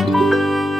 Música